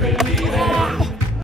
Indeed.